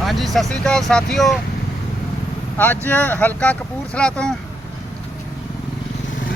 ਹਾਂਜੀ, ਸਤਿ ਸ੍ਰੀ ਅਕਾਲ ਸਾਥੀਓ। ਅੱਜ ਹਲਕਾ ਕਪੂਰਥਲਾ ਤੋਂ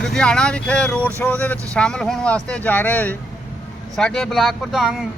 ਲੁਧਿਆਣਾ ਵਿਖੇ ਰੋਡ ਸ਼ੋਅ ਦੇ ਵਿੱਚ ਸ਼ਾਮਲ ਹੋਣ ਵਾਸਤੇ ਜਾ ਰਹੇ ਸਾਡੇ ਬਲਾਕ ਪ੍ਰਧਾਨ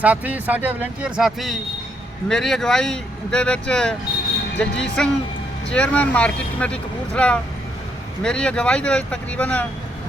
ਸਾਥੀ, ਸਾਡੇ ਵਲੰਟੀਅਰ ਸਾਥੀ, ਮੇਰੀ ਅਗਵਾਈ ਦੇ ਵਿੱਚ Jagjit Singh, chairman market committee Kapurthala, ਮੇਰੀ ਅਗਵਾਈ ਦੇ ਵਿੱਚ ਤਕਰੀਬਨ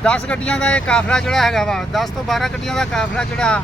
10 ਗੱਡੀਆਂ ਦਾ ਇਹ ਕਾਫਲਾ ਜਿਹੜਾ ਹੈਗਾ ਵਾ 10 ਤੋਂ 12 ਗੱਡੀਆਂ ਦਾ ਕਾਫਲਾ ਜਿਹੜਾ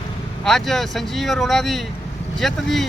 ਅੱਜ ਸੰਜੀਵ ਅਰੋੜਾ ਦੀ ਜਿੱਤ ਦੀ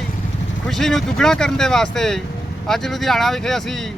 ਖੁਸ਼ੀ ਨੂੰ ਦੁੱਗਣਾ ਕਰਨ ਦੇ ਵਾਸਤੇ ਅੱਜ ਲੁਧਿਆਣਾ ਵਿਖੇ ਅਸੀਂ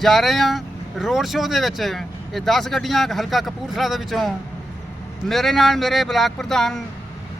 ਜਾ ਰਹੇ ਹਾਂ। ਰੋਡ ਸ਼ੋਅ ਦੇ ਵਿੱਚ ਇਹ 10 ਗੱਡੀਆਂ ਹਲਕਾ ਕਪੂਰਥਲਾ ਦੇ ਵਿੱਚੋਂ ਮੇਰੇ ਨਾਲ ਮੇਰੇ ਬਲਾਕ ਪ੍ਰਧਾਨ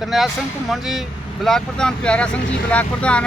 ਕਰਨੈਲ ਸਿੰਘ ਘੁੰਮਣ ਜੀ, ਬਲਾਕ ਪ੍ਰਧਾਨ ਪਿਆਰਾ ਸਿੰਘ ਜੀ, ਬਲਾਕ ਪ੍ਰਧਾਨ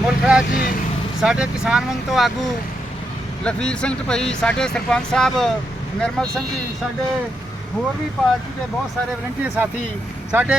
ਮੁਲਖਰਾਜ ਜੀ, ਸਾਡੇ ਕਿਸਾਨ ਮੰਗ ਤੋਂ ਆਗੂ ਲਖਵੀਰ ਸਿੰਘ ਢਪਈ, ਸਾਡੇ ਸਰਪੰਚ ਸਾਹਿਬ ਨਿਰਮਲ ਸਿੰਘ ਜੀ, ਸਾਡੇ ਹੋਰ ਵੀ ਪਾਰਟੀ ਦੇ ਬਹੁਤ ਸਾਰੇ ਵਲੰਟੀਅਰ ਸਾਥੀ, ਸਾਡੇ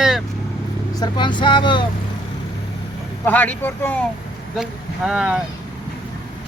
ਸਰਪੰਚ ਸਾਹਿਬ ਪਹਾੜੀਪੁਰ ਤੋਂ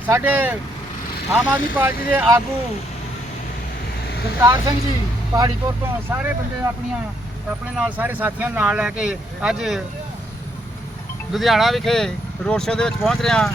ਸਾਡੇ ਆਮ ਆਦਮੀ ਪਾਰਟੀ ਦੇ ਆਗੂ ਸਰਕਾਰ ਸਿੰਘ ਜੀ ਪਹਾੜੀਪੁਰ ਤੋਂ ਸਾਰੇ ਬੰਦੇ ਆਪਣੀਆਂ ਆਪਣੇ ਨਾਲ ਸਾਰੇ ਸਾਥੀਆਂ ਨਾਲ ਲੈ ਕੇ ਅੱਜ ਲੁਧਿਆਣਾ ਵਿਖੇ ਰੋਡ ਸ਼ੋਅ ਦੇ ਵਿੱਚ ਪਹੁੰਚ ਰਿਹਾ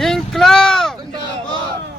ਇਨਕਲਾਬ!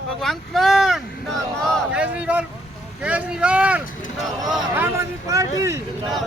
ਭਗਵੰਤ ਮਾਨ! ਜਿੰਦਾਬਾਦ। ਕੇਜਰੀਵਾਲ ਕੇਜਰੀਵਾਲ! ਜਿੰਦਾਬਾਦ ਆਮ ਆਦਮੀ ਪਾਰਟੀ! ਜਿੰਦਾਬਾਦ